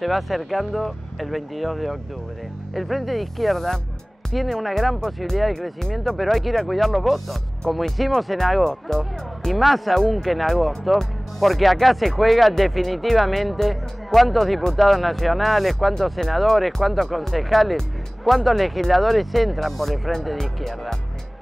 Se va acercando el 22 de octubre. El Frente de Izquierda tiene una gran posibilidad de crecimiento, pero hay que ir a cuidar los votos, como hicimos en agosto, y más aún que en agosto, porque acá se juega definitivamente cuántos diputados nacionales, cuántos senadores, cuántos concejales, cuántos legisladores entran por el Frente de Izquierda.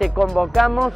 Te convocamos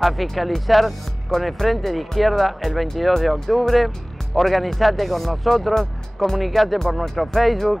a fiscalizar con el Frente de Izquierda el 22 de octubre, organizate con nosotros, comunicate por nuestro Facebook,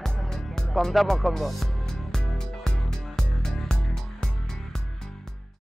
contamos con vos.